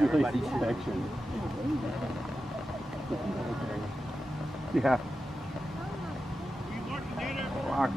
everybody's section. Yeah. Fuck.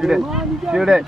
Shoot it. Shoot it.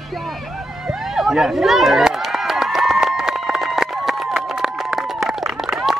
Yes. There it is.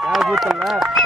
That was with the left.